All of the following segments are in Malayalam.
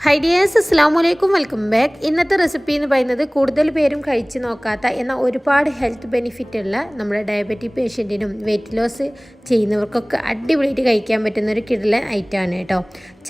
ഹൈ ഡിയേഴ്സ് അസ്സാം വലൈക്കും വെൽക്കം ബാക്ക് ഇന്നത്തെ റെസിപ്പി എന്ന് പറയുന്നത് കൂടുതൽ പേരും കഴിച്ച് നോക്കാത്ത എന്നാൽ ഒരുപാട് ഹെൽത്ത് ബെനിഫിറ്റ് ഉള്ള നമ്മുടെ ഡയബറ്റിക് പേഷ്യന്റിനും വെയിറ്റ് ലോസ് ചെയ്യുന്നവർക്കൊക്കെ അടിപൊളിയായിട്ട് കഴിക്കാൻ പറ്റുന്ന ഒരു കിടലൻ ഐറ്റമാണ് കേട്ടോ.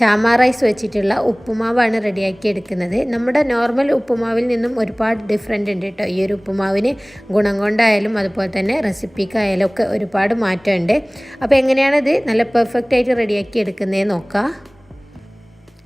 ചാമ റൈസ് വെച്ചിട്ടുള്ള ഉപ്പുമാവാണ് റെഡിയാക്കി എടുക്കുന്നത്. നമ്മുടെ നോർമൽ ഉപ്പുമാവിൽ നിന്നും ഒരുപാട് ഡിഫറെന്റ് ഉണ്ട് കേട്ടോ. ഈ ഒരു ഉപ്പുമാവിന് ഗുണം കൊണ്ടായാലും അതുപോലെ തന്നെ റെസിപ്പിക്കായാലും ഒക്കെ ഒരുപാട് മാറ്റമുണ്ട്. അപ്പോൾ എങ്ങനെയാണിത്? നല്ല പെർഫെക്റ്റ് ആയിട്ട് റെഡിയാക്കി എടുക്കുന്നതെന്ന് നോക്കാം.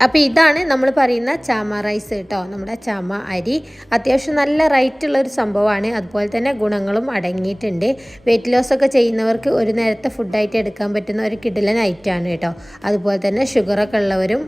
അപ്പോൾ ഇതാണ് നമ്മൾ പറയുന്ന ചാമ റൈസ് കേട്ടോ നമ്മുടെ ചാമ അരി. അത്യാവശ്യം നല്ല റൈറ്റ് ഉള്ള ഒരു സംഭവമാണ്. അതുപോലെ തന്നെ ഗുണങ്ങളും അടങ്ങിയിട്ടുണ്ട്. വെയിറ്റ് ലോസ് ഒക്കെ ചെയ്യുന്നവർക്ക് ഒരു നേരത്തെ ഫുഡായിട്ട് എടുക്കാൻ പറ്റുന്ന ഒരു കിടിലൻ ഐറ്റമാണ് കേട്ടോ. അതുപോലെ തന്നെ ഷുഗറൊക്കെ ഉള്ളവരും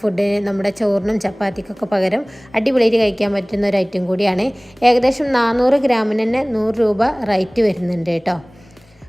ഫുഡ് നമ്മുടെ ചോറിനും ചപ്പാത്തിക്കൊക്കെ പകരം അടിപൊളിയായിട്ട് കഴിക്കാൻ പറ്റുന്ന ഒരു ഐറ്റം കൂടിയാണ്. ഏകദേശം നാനൂറ് ഗ്രാമിന് തന്നെ നൂറ് രൂപ റൈറ്റ് വരുന്നുണ്ട് കേട്ടോ.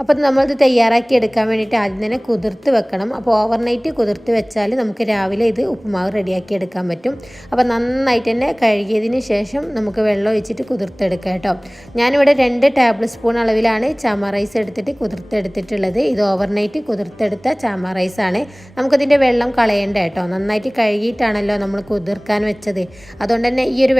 അപ്പോൾ നമ്മളിത് തയ്യാറാക്കി എടുക്കാൻ വേണ്ടിയിട്ട് ആദ്യം തന്നെ കുതിർത്ത് വെക്കണം. അപ്പോൾ ഓവർനൈറ്റ് കുതിർത്ത് വെച്ചാൽ നമുക്ക് രാവിലെ ഇത് ഉപ്പുമാവ് റെഡിയാക്കി എടുക്കാൻ പറ്റും. അപ്പോൾ നന്നായിട്ട് തന്നെ കഴുകിയതിന് ശേഷം നമുക്ക് വെള്ളം ഒഴിച്ചിട്ട് കുതിർത്തെടുക്കാം കേട്ടോ. ഞാനിവിടെ രണ്ട് ടേബിൾ സ്പൂൺ അളവിലാണ് ചാമ റൈസ് എടുത്തിട്ട് കുതിർത്തെടുത്തിട്ടുള്ളത്. ഇത് ഓവർനൈറ്റ് കുതിർത്തെടുത്ത ചാമ റൈസാണ് നമുക്കതിന്റെ വെള്ളം കളയേണ്ട കേട്ടോ. നന്നായിട്ട് കഴുകിയിട്ടാണല്ലോ നമ്മൾ കുതിർക്കാൻ വെച്ചത്. അതുകൊണ്ട് തന്നെ ഈ ഒരു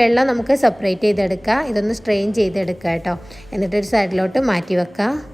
വെള്ളം നമുക്ക് സെപ്പറേറ്റ് ചെയ്തെടുക്കുക ഇതൊന്ന് സ്ട്രെയിൻ ചെയ്തെടുക്കുക കേട്ടോ. എന്നിട്ടൊരു സൈഡിലോട്ട് മാറ്റി വെക്കാം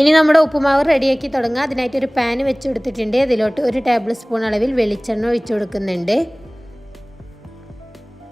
ഇനി നമ്മുടെ ഉപ്പുമാവ് റെഡിയാക്കി തുടങ്ങുക അതിനായിട്ട് ഒരു പാൻ വെച്ച് കൊടുത്തിട്ടുണ്ട് അതിലോട്ട് ഒരു ടേബിൾ സ്പൂൺ അളവിൽ വെളിച്ചെണ്ണ ഒഴിച്ചു കൊടുക്കുന്നുണ്ട്.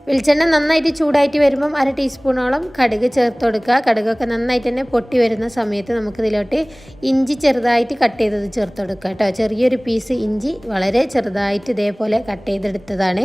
വെളിച്ചെണ്ണ നന്നായിട്ട് ചൂടായിട്ട് വരുമ്പം അര ടീസ്പൂണോളം കടുക് ചേർത്ത് കൊടുക്കുക. കടുകൊക്കെ നന്നായിട്ട് തന്നെ പൊട്ടി വരുന്ന സമയത്ത് നമുക്ക് ഇതിലോട്ട് ഇഞ്ചി ചെറുതായിട്ട് കട്ട് ചെയ്തത് ചേർത്ത് കൊടുക്കുക കേട്ടോ. ചെറിയൊരു പീസ് ഇഞ്ചി വളരെ ചെറുതായിട്ട് ഇതേപോലെ കട്ട് ചെയ്തെടുത്തതാണ്.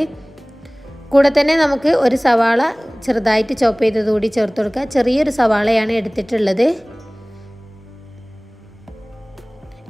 കൂടെ തന്നെ നമുക്ക് ഒരു സവാള ചെറുതായിട്ട് ചോപ്പ് ചെയ്തത് കൂടി ചേർത്ത് കൊടുക്കുക. ചെറിയൊരു സവാളയാണ് എടുത്തിട്ടുള്ളത്.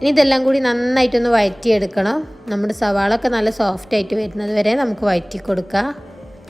ഇനി ഇതെല്ലാം കൂടി നന്നായിട്ടൊന്ന് വഴറ്റിയെടുക്കണം. നമ്മുടെ സവാള ഒക്കെ നല്ല സോഫ്റ്റ് ആയിട്ട് വരുന്നത് വരെ നമുക്ക് വഴറ്റി കൊടുക്കുക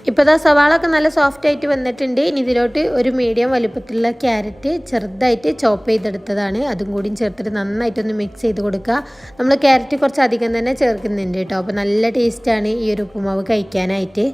ഇപ്പോൾ ഇതാ സവാളൊക്കെ നല്ല സോഫ്റ്റ് ആയിട്ട് വന്നിട്ടുണ്ട്. ഇനി ഇതിലോട്ട് ഒരു മീഡിയം വലുപ്പത്തിലുള്ള ക്യാരറ്റ് ചെറുതായിട്ട് ചോപ്പ് ചെയ്തെടുത്തതാണ്. അതും കൂടിയും ചേർത്തിട്ട് നന്നായിട്ടൊന്ന് മിക്സ് ചെയ്ത് കൊടുക്കുക. നമ്മൾ ക്യാരറ്റ് കുറച്ച് അധികം തന്നെ ചേർക്കുന്നുണ്ട് കേട്ടോ. അപ്പോൾ നല്ല ടേസ്റ്റാണ് ഈ ഒരു ഉപ്പുമാവ് കഴിക്കാനായിട്ട്.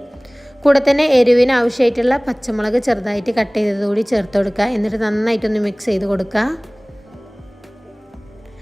കൂടെ തന്നെ എരിവിന് ആവശ്യമായിട്ടുള്ള പച്ചമുളക് ചെറുതായിട്ട് കട്ട് ചെയ്തത് കൂടി ചേർത്ത് കൊടുക്കുക. എന്നിട്ട് നന്നായിട്ടൊന്ന് മിക്സ് ചെയ്ത് കൊടുക്കുക.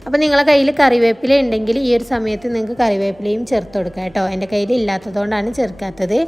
അപ്പോൾ നിങ്ങളെ കയ്യിൽ കറിവേപ്പില ഉണ്ടെങ്കിൽ ഈ ഒരു സമയത്ത് നിങ്ങൾക്ക് കറിവേപ്പിലയും ചേർത്ത് കൊടുക്കാം കേട്ടോ. എന്റെ കയ്യിൽ ഇല്ലാത്തതുകൊണ്ടാണ് ചേർക്കാത്തത്.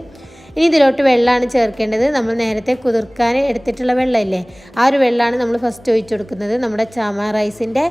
ഇനി ഇതിലോട്ട് വെള്ളമാണ് ചേർക്കേണ്ടത്. നമ്മൾ നേരത്തെ കുതിർക്കാൻ എടുത്തിട്ടുള്ള വെള്ളമില്ലേ? ആ ഒരു വെള്ളമാണ് നമ്മൾ ഫസ്റ്റ് ഒഴിച്ചു കൊടുക്കുന്നത്. നമ്മുടെ ചാമ റൈസിന്റെ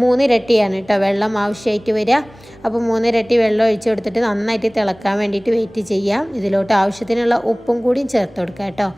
മൂന്നിരട്ടിയാണ് കേട്ടോ വെള്ളം ആവശ്യമായിട്ട് വരിക. അപ്പോൾ മൂന്നിരട്ടി വെള്ളം ഒഴിച്ചു കൊടുത്തിട്ട് നന്നായിട്ട് തിളക്കാൻ വേണ്ടിയിട്ട് വെയിറ്റ് ചെയ്യാം ഇതിലോട്ട് ആവശ്യത്തിനുള്ള ഉപ്പും കൂടിയും ചേർത്ത് കൊടുക്കാം കേട്ടോ.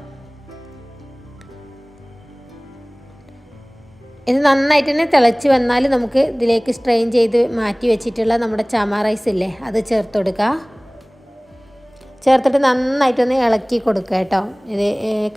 ഇത് നന്നായിട്ട് തന്നെ തിളച്ച് വന്നാൽ നമുക്ക് ഇതിലേക്ക് സ്ട്രെയിൻ ചെയ്ത് മാറ്റി വെച്ചിട്ടുള്ള നമ്മുടെ ചാമ റൈസ് ഇല്ലേ അത് ചേർത്ത് കൊടുക്കുക ചേർത്തിട്ട് നന്നായിട്ടൊന്ന് ഇളക്കി കൊടുക്കുക കേട്ടോ. ഇത്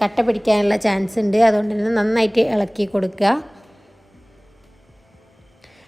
കട്ട പിടിക്കാനുള്ള ചാൻസ് ഉണ്ട്. അതുകൊണ്ട് തന്നെ നന്നായിട്ട് ഇളക്കി കൊടുക്കുക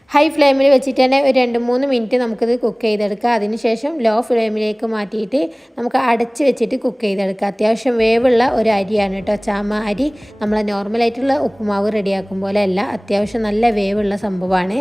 ഹൈ ഫ്ലെയിമിൽ വെച്ചിട്ട് തന്നെ ഒരു രണ്ട് മൂന്ന് മിനിറ്റ് നമുക്കിത് കുക്ക് ചെയ്തെടുക്കുക അതിനുശേഷം ലോ ഫ്ലെയിമിലേക്ക് മാറ്റിയിട്ട് നമുക്ക് അടച്ച് വെച്ചിട്ട് കുക്ക് ചെയ്തെടുക്കുക അത്യാവശ്യം വേവുള്ള ഒരു അരിയാണ് കേട്ടോ. ചാമ അരി. നമ്മൾ നോർമലായിട്ടുള്ള ഉപ്പുമാവ് റെഡിയാക്കും പോലെ അല്ല അത്യാവശ്യം നല്ല വേവുള്ള സംഭവമാണ്.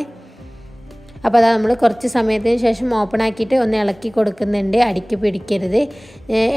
അപ്പോൾ അതാ നമ്മൾ കുറച്ച് സമയത്തിന് ശേഷം ഓപ്പൺ ആക്കിയിട്ട് ഒന്ന് ഇളക്കി കൊടുക്കുന്നുണ്ട്. അടിക്ക് പിടിക്കരുത്.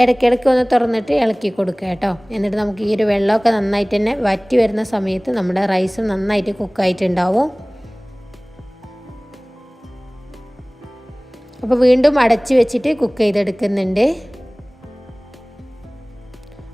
ഇടയ്ക്കിടയ്ക്ക് ഒന്ന് തുറന്നിട്ട് ഇളക്കി കൊടുക്കുക കേട്ടോ. എന്നിട്ട് നമുക്ക് ഈ ഒരു വെള്ളമൊക്കെ നന്നായിട്ട് തന്നെ വറ്റി വരുന്ന സമയത്ത് നമ്മുടെ റൈസും നന്നായിട്ട് കുക്കായിട്ടുണ്ടാവും അപ്പോൾ വീണ്ടും അടച്ച് വെച്ചിട്ട് കുക്ക് ചെയ്തെടുക്കുന്നുണ്ട്.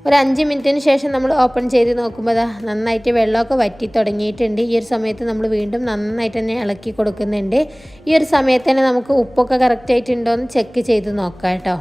ഒരു അഞ്ച് മിനിറ്റിന് ശേഷം നമ്മൾ ഓപ്പൺ ചെയ്ത് നോക്കുമ്പോൾ നന്നായിട്ട് വെള്ളമൊക്കെ വറ്റി തുടങ്ങിയിട്ടുണ്ട്. ഈ ഒരു സമയത്ത് നമ്മൾ വീണ്ടും നന്നായിട്ട് തന്നെ ഇളക്കി കൊടുക്കുന്നുണ്ട്. ഈ ഒരു സമയത്ത് തന്നെ നമുക്ക് ഉപ്പൊക്കെ കറക്റ്റായിട്ടുണ്ടോ എന്ന് ചെക്ക് ചെയ്ത് നോക്കാം കേട്ടോ.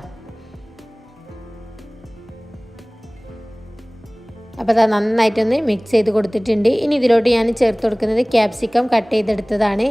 അപ്പോൾ അത് നന്നായിട്ടൊന്ന് മിക്സ് ചെയ്ത് കൊടുത്തിട്ടുണ്ട്. ഇനി ഇതിലോട്ട് ഞാൻ ചേർത്ത് കൊടുക്കുന്നത് ക്യാപ്സിക്കം കട്ട് ചെയ്തെടുത്തതാണ്.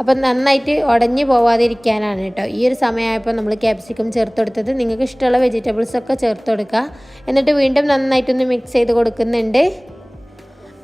അപ്പം നന്നായിട്ട് ഉടഞ്ഞു പോവാതിരിക്കാനാണ് കേട്ടോ. ഈ ഒരു സമയമായപ്പോൾ നമ്മൾ ക്യാപ്സിക്കം ചേർത്ത് കൊടുത്തത്. നിങ്ങൾക്ക് ഇഷ്ടമുള്ള വെജിറ്റബിൾസ് ഒക്കെ ചേർത്ത് കൊടുക്കുക. എന്നിട്ട് വീണ്ടും നന്നായിട്ടൊന്ന് മിക്സ് ചെയ്ത് കൊടുക്കുന്നുണ്ട്.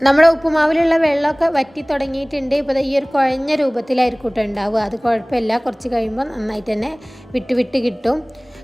നമ്മുടെ ഉപ്പുമാവിലുള്ള വെള്ളമൊക്കെ വറ്റി തുടങ്ങിയിട്ടുണ്ട്. ഇപ്പോൾ ഈ ഒരു കുഴഞ്ഞ രൂപത്തിലായിരിക്കും ഉണ്ടാവുക. അത് കുഴപ്പമില്ല. കുറച്ച് കഴിയുമ്പോൾ നന്നായിട്ട് തന്നെ വിട്ട് വിട്ട് കിട്ടും.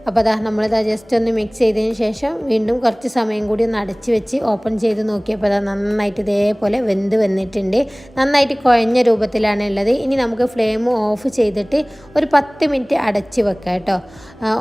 അപ്പോൾ അതാ നമ്മളിതാ ജസ്റ്റ് ഒന്ന് മിക്സ് ചെയ്തതിന് ശേഷം വീണ്ടും കുറച്ച് സമയം കൂടി ഒന്ന് അടച്ച് വെച്ച് ഓപ്പൺ ചെയ്ത് നോക്കിയപ്പോൾ അതാ നന്നായിട്ട് ഇതേപോലെ വെന്ത് വന്നിട്ടുണ്ട്. നന്നായിട്ട് കുഴഞ്ഞ രൂപത്തിലാണ് ഉള്ളത്. ഇനി നമുക്ക് ഫ്ലെയിം ഓഫ് ചെയ്തിട്ട് ഒരു പത്ത് മിനിറ്റ് അടച്ച് വെക്കാം കേട്ടോ.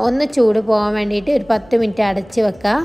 ഒന്ന് ചൂട് പോകാൻ വേണ്ടിയിട്ട് ഒരു പത്ത് മിനിറ്റ് അടച്ച് വെക്കുക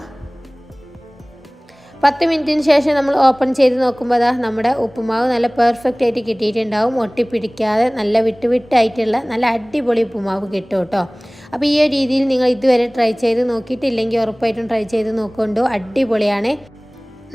പത്ത് മിനിറ്റിന് ശേഷം നമ്മൾ ഓപ്പൺ ചെയ്ത് നോക്കുമ്പോൾ അതാ നമ്മുടെ ഉപ്പുമാവ് നല്ല പെർഫെക്റ്റ് ആയിട്ട് കിട്ടിയിട്ടുണ്ടാവും. ഒട്ടിപ്പിടിക്കാതെ നല്ല വിട്ട് വിട്ടായിട്ടുള്ള നല്ല അടിപൊളി ഉപ്പുമാവ് കിട്ടും കേട്ടോ. അപ്പോൾ ഈ ഒരു രീതിയിൽ നിങ്ങൾ ഇതുവരെ ട്രൈ ചെയ്ത് നോക്കിയിട്ടില്ലെങ്കിൽ ഉറപ്പായിട്ടും ട്രൈ ചെയ്ത് നോക്കുകൊണ്ടു അടിപൊളിയാണ്.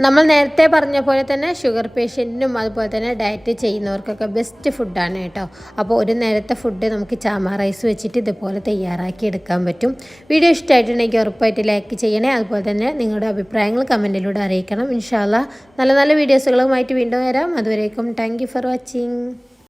നമ്മൾ നേരത്തെ പറഞ്ഞ പോലെ തന്നെ ഷുഗർ പേഷ്യന്റിനും അതുപോലെ തന്നെ ഡയറ്റ് ചെയ്യുന്നവർക്കൊക്കെ ബെസ്റ്റ് ഫുഡാണ് കേട്ടോ. അപ്പോൾ ഒരു നേരത്തെ ഫുഡ് നമുക്ക് ചാമ റൈസ് വെച്ചിട്ട് ഇതുപോലെ തയ്യാറാക്കി എടുക്കാൻ പറ്റും. വീഡിയോ ഇഷ്ടമായിട്ടുണ്ടെങ്കിൽ ഉറപ്പായിട്ട് ലൈക്ക് ചെയ്യണേ. അതുപോലെ തന്നെ നിങ്ങളുടെ അഭിപ്രായങ്ങൾ കമന്റിലൂടെ അറിയിക്കണം. ഇൻഷാല്ല നല്ല നല്ല വീഡിയോസുകളുമായിട്ട് വീണ്ടും വരാം. അതുവരേക്കും താങ്ക് ഫോർ വാച്ചിങ്